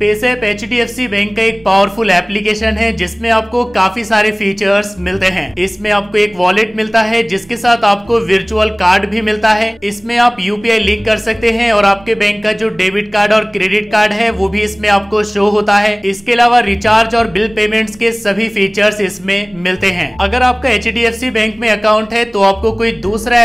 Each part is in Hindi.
पेसेप एच बैंक का एक पावरफुल एप्लीकेशन है, जिसमें आपको काफ़ी सारे फीचर्स मिलते हैं। इसमें आपको एक वॉलेट मिलता है, जिसके साथ आपको वर्चुअल कार्ड भी मिलता है। इसमें आप यूपीआई लिंक कर सकते हैं और आपके बैंक का जो डेबिट कार्ड और क्रेडिट कार्ड है, वो भी इसमें आपको शो होता है। इसके अलावा रिचार्ज और बिल पेमेंट्स के सभी फीचर्स इसमें मिलते हैं। अगर आपका एचडीएफसी बैंक में अकाउंट है तो आपको कोई दूसरा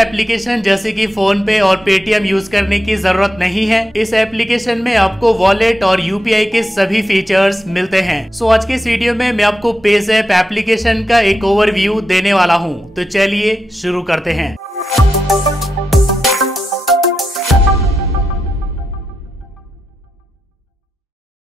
एप्लीकेशन जैसे की फ़ोन पे और पेटीएम यूज़ करने की ज़रूरत नहीं है। इस एप्लीकेशन में आपको वॉलेट और यूपीआई के सभी फीचर्स मिलते हैं। सो आज के इस वीडियो में मैं आपको पेज ऐप एप्लीकेशन का एक ओवरव्यू देने वाला हूँ। तो चलिए शुरू करते हैं।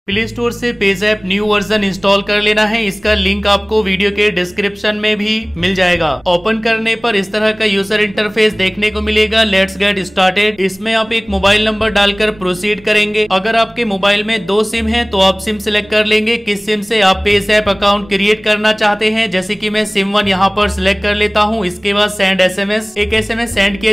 प्ले स्टोर से page app new version install कर लेना है। इसका लिंक आपको वीडियो के डिस्क्रिप्शन में भी मिल जाएगा। ओपन करने पर इस तरह का यूज़र इंटरफेस देखने को मिलेगा। Let's get started. इसमें आप एक मोबाइल नंबर डालकर प्रोसीड करेंगे। अगर आपके मोबाइल में दो सिम है तो आप सिम सिलेक्ट कर लेंगे। किस सिम से आप पेज ऐप अकाउंट क्रिएट करना चाहते हैं, जैसे की मैं सिम वन यहाँ पर सिलेक्ट कर लेता हूँ। इसके बाद सेंड एस एक एसएमएस सेंड किया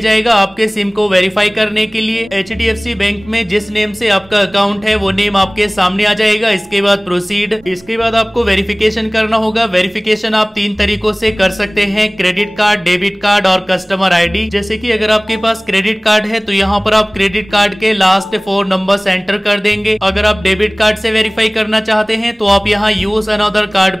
जाएगा आपके सिम को वेरीफाई करने के लिए। एचडीएफसी बैंक में जिस नेम से आपका अकाउंट है, वो नेम आपके सामने सामने आ जाएगा। इसके बाद प्रोसीड इसके बाद आपको वेरिफिकेशन करना होगा। वेरिफिकेशन आप तीन तरीकों से कर सकते हैं। क्रेडिट कार्ड डेबिट कार्ड और कस्टमर आईडी जैसे कि अगर आपके पास क्रेडिट कार्ड है तो यहाँ पर आप क्रेडिट कार्ड के लास्ट फोर नंबर एंटर कर देंगे। अगर आप डेबिट कार्ड से वेरीफाई करना चाहते हैं तो आप यहाँ यूज़ अनदर कार्ड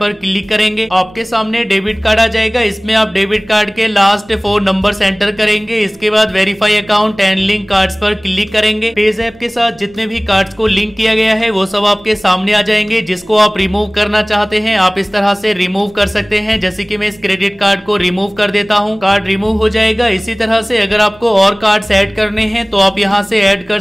पर क्लिक करेंगे। आपके सामने डेबिट कार्ड आ जाएगा। इसमें आप डेबिट कार्ड के लास्ट फोर नंबर एंटर करेंगे। इसके बाद verify account and link card पर क्लिक करेंगे। पेज ऐप के साथ जितने भी कार्ड को लिंक किया गया है, वो सब आपके सामने आ जाएँगे, जिसको आप रिमूव करना चाहते हैं, आप इस तरह से रिमूव कर सकते हैं। जैसे कि मैं इस क्रेडिट कार्ड को रिमूव कर देता हूँ कार्ड रिमूव हो जाएगा। इसी तरह से अगर आपको और कार्ड ऐड करने हैं तो आप यहाँ से ऐड कर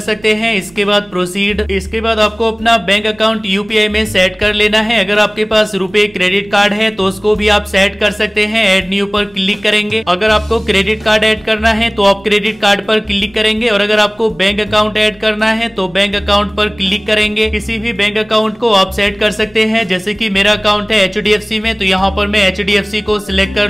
सकते हैं। इसके बाद प्रोसीड इसके बाद आपको अपना बैंक अकाउंट यूपीआई में सेट कर लेना है। अगर आपके पास रुपए क्रेडिट कार्ड है तो उसको भी आप सेट कर सकते हैं। एड न्यू पर क्लिक करेंगे। अगर आपको क्रेडिट कार्ड ऐड करना है तो आप क्रेडिट कार्ड पर क्लिक करेंगे। और अगर आपको बैंक अकाउंट ऐड करना है तो बैंक अकाउंट पर क्लिक करेंगे। किसी भी बैंक अकाउंट को आप सेट कर सकते हैं। जैसे कि मेरा अकाउंट है एचडीएफसी में तो यहाँ पर मैं एचडीएफसी को सिलेक्ट कर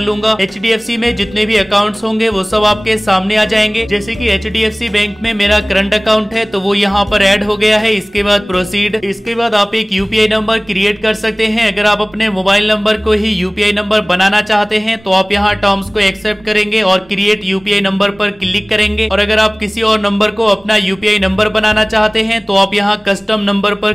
लूँगा। HDFC में जितने भी अकाउंट्स होंगे, वो सब आपके सामने आ जाएँगे। जैसे कि एचडीएफसी बैंक में मेरा करंट अकाउंट है तो वो यहाँ पर एड हो गया है। इसके बाद प्रोसीड इसके बाद आप एक यूपीआई नंबर क्रिएट कर सकते हैं। अगर आप अपने मोबाइल नंबर को ही यूपीआई नंबर बनाना चाहते हैं तो आप यहाँ टर्म्स को एक्सेप्ट करेंगे और क्रिएट यूपीआई नंबर पर क्लिक करेंगे। और अगर आप किसी और नंबर को अपना यूपीआई नंबर बनाना चाहते हैं तो आप यहाँ कस्टम नंबर पर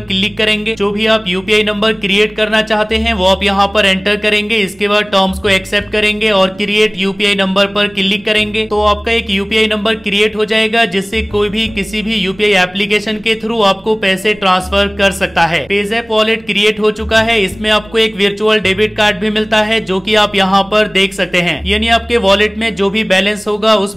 क्लिक करेंगे। जो भी आप यूपीआई नंबर क्रिएट करना चाहते हैं, वो आप यहाँ पर एंटर करेंगे। इसके बाद टर्म्स को एक्सेप्ट करेंगे और क्रिएट यूपीआई नंबर पर क्लिक करेंगे। तो आपका एक यूपीआई नंबर क्रिएट हो जाएगा, जिससे कोई भी किसी भी यूपीआई एप्लीकेशन के थ्रू आपको पैसे ट्रांसफ़र कर सकता है। पेजेप वॉलेट क्रिएट हो चुका है। इसमें आपको एक वर्चुअल डेबिट कार्ड भी मिलता है, जो की आप यहाँ पर देख सकते हैं। यानी आपके वॉलेट में जो भी बैलेंस होगा, उस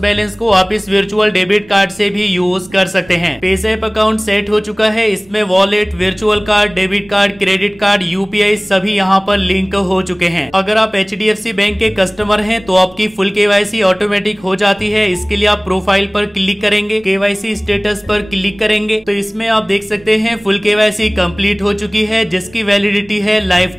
बैलेंस को आप इस वर्चुअल डेबिट कार्ड से भी यूज़ कर सकते हैं। पेजेप अकाउंट सेट हो चुका है। इसमें wallet virtual card debit card credit card UPI सभी यहाँ पर लिंक हो चुके हैं। अगर आप एचडीएफसी बैंक के कस्टमर हैं तो आपकी फुल के ऑटोमेटिक हो जाती है। इसके लिए आप प्रोफ़ाइल पर क्लिक करेंगे के स्टेटस पर क्लिक करेंगे। तो इसमें आप देख सकते हैं फुल के कंप्लीट हो चुकी है, जिसकी वैलिडिटी है लाइफ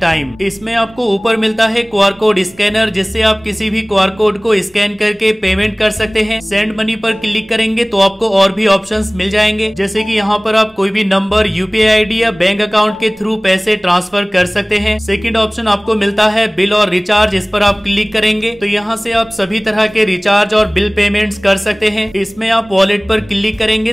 टाइम इसमें आपको ऊपर मिलता है क्यूआर कोड स्कैनर जिससे आप किसी भी क्यूआर कोड को स्कैन करके पेमेंट कर सकते हैं। सेंड मनी पर क्लिक करेंगे तो आपको और भी ऑप्शंस मिल जाएँगे। जैसे कि यहाँ पर आप कोई भी नंबर यूपीआई आईडी या बैंक अकाउंट के थ्रू पैसे ट्रांसफ़र कर सकते हैं। सेकंड ऑप्शन आपको मिलता है बिल और रिचार्ज इस पर आप क्लिक करेंगे। तो यहाँ से आप सभी तरह के रिचार्ज और बिल पेमेंट कर सकते हैं। इसमें आप वॉलेट पर क्लिक करेंगे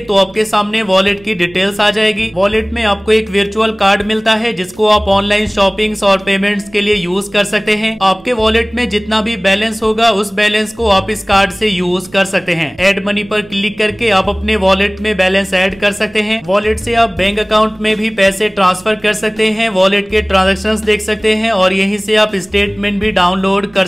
तो आपके सामने वॉलेट की डिटेल्स आ जाएगी। वॉलेट में आपको एक वर्चुअल कार्ड मिलता है, जिसको आप ऑनलाइन शॉपिंग और पेमेंट्स के लिए यूज़ कर सकते हैं। आपके वॉलेट में जितना भी बैलेंस होगा, उस बैलेंस को आप इस कार्ड से यूज़ कर सकते हैं। एड मनी पर क्लिक करके आप अपने वॉलेट में बैलेंस एड कर सकते हैं। वॉलेट से आप बैंक अकाउंट में भी पैसे ट्रांसफ़र कर सकते हैं वॉलेट के ट्रांजेक्शन देख सकते हैं और यहीं से आप स्टेटमेंट भी डाउनलोड कर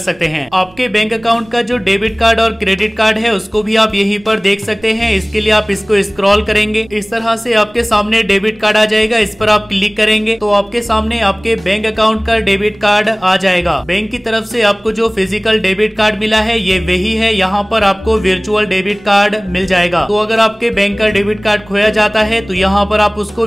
सकते हैं। आपके बैंक अकाउंट का जो डेबिट कार्ड और क्रेडिट कार्ड है, उसको भी आप यहीं पर देख सकते हैं। इसके लिए आप इसको स्क्रॉल करेंगे। इस तरह से आपके सामने डेबिट कार्ड आ जाएगा। इस पर आप क्लिक करेंगे तो आपके सामने आपके बैंक अकाउंट का डेबिट कार्ड आ जाएगा। बैंक की तरफ़ से आपको जो फ़िज़िकल डेबिट कार्ड मिला है, ये वही है। यहाँ पर आपको वर्चुअल डेबिट कार्ड मिल जाएगा। तो अगर आपके बैंक का डेबिट कार्ड खोया जाता है तो यहाँ पर आप उसको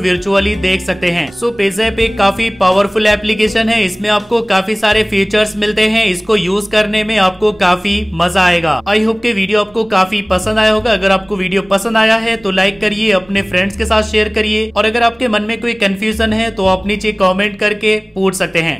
वर्चुअली देख सकते हैं। सो पेजैप एक काफ़ी पावरफुल एप्लीकेशन है। इसमें आपको काफ़ी सारे फीचर्स मिलते हैं। इसको यूज़ करने में आपको काफ़ी मज़ा आएगा। आई होप के वीडियो आपको काफ़ी पसंद आया होगा। अगर आपको वीडियो पसंद आया है तो लाइक करिए, अपने फ्रेंड्स के साथ शेयर करिए। और अगर आपके मन में कोई कंफ्यूजन है तो आप नीचे कमेंट करके पूछ सकते हैं।